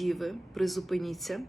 Діви, призупиніться.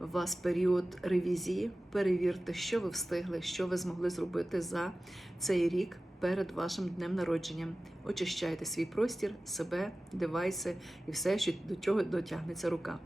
У вас період ревізії. Перевірте, що ви встигли, що ви змогли зробити за цей рік перед вашим днем народження. Очищайте свій простір, себе, девайси і все, що до чого дотягнеться рука.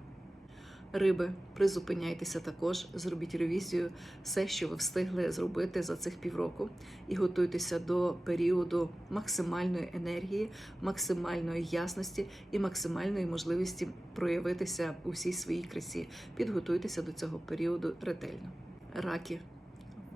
Риби, призупиняйтеся також, зробіть ревізію, все, що ви встигли зробити за цих півроку, і готуйтеся до періоду максимальної енергії, максимальної ясності і максимальної можливості проявитися у всій своїй красі. Підготуйтеся до цього періоду ретельно. Раки,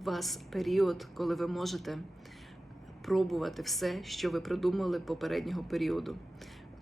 у вас період, коли ви можете пробувати все, що ви придумали попереднього періоду,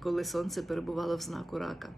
коли сонце перебувало в знаку рака.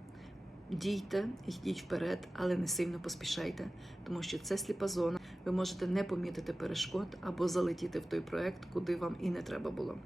Дійте, йдіть вперед, але не сильно поспішайте, тому що це сліпа зона. Ви можете не помітити перешкод або залетіти в той проект, куди вам і не треба було.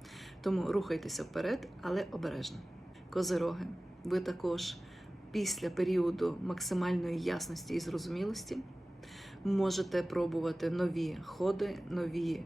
Тому рухайтеся вперед, але обережно. Козироги, ви також після періоду максимальної ясності і зрозумілості можете пробувати нові ходи, нові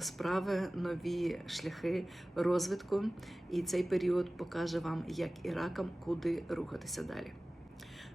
справи, нові шляхи розвитку. І цей період покаже вам, як і ракам, куди рухатися далі.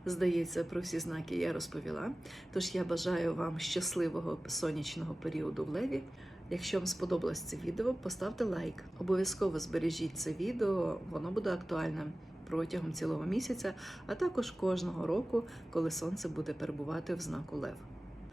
Здається, про всі знаки я розповіла. Тож я бажаю вам щасливого сонячного періоду в леві. Якщо вам сподобалось це відео, поставте лайк. Обов'язково збережіть це відео, воно буде актуальним протягом цілого місяця, а також кожного року, коли сонце буде перебувати в знаку Лев.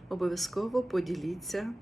Обов'язково поділіться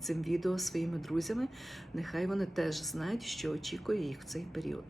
цим відео своїми друзями. Нехай вони теж знають, що очікує їх в цей період.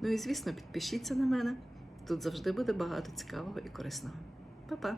Ну і звісно, підпишіться на мене. Тут завжди буде багато цікавого і корисного. Па-па!